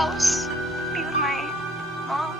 house, be with my mom.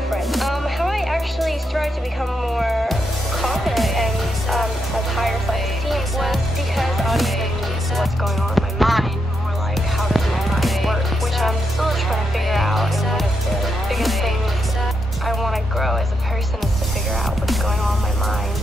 different. Um, how I actually strive to become more confident and um, have higher self-esteem was because auditing what's going on in my mind, more like how does my mind work, which I'm still trying to figure out. And one of the biggest things I want to grow as a person is to figure out what's going on in my mind.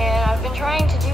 And I've been trying to do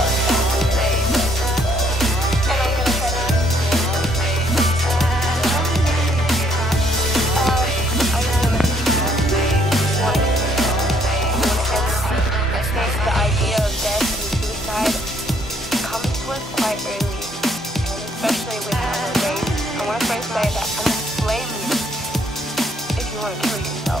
want to kill.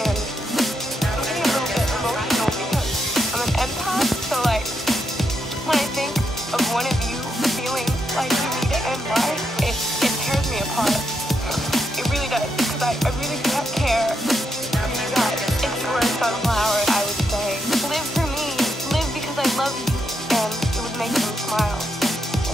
And I'm a little bit emotional because I'm an empath, so like when I think of one of you feeling like you need to end life, it, it tears me apart. It really does, because I, I really do not care for you guys. It's worth sunflower, I would say. Live for me. Live because I love you. And it would make them smile.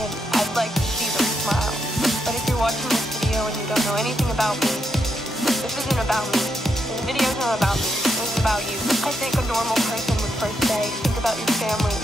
And I'd like to see them smile. But if you're watching this video and you don't know anything about me, about me. This is about you. I think a normal person would first say, think about your family,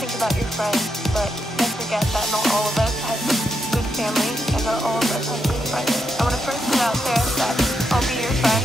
think about your friends, but they forget that not all of us have good family and not all of us have good friends. I want to first put out there that I'll be your friend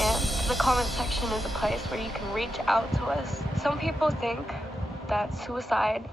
and the comment section is a place where you can reach out to us. Some people think that suicide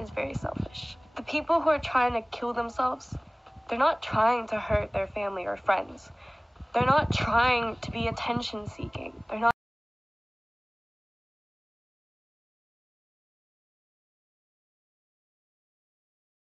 is very selfish. The people who are trying to kill themselves, they're not trying to hurt their family or friends. They're not trying to be attention seeking. They're not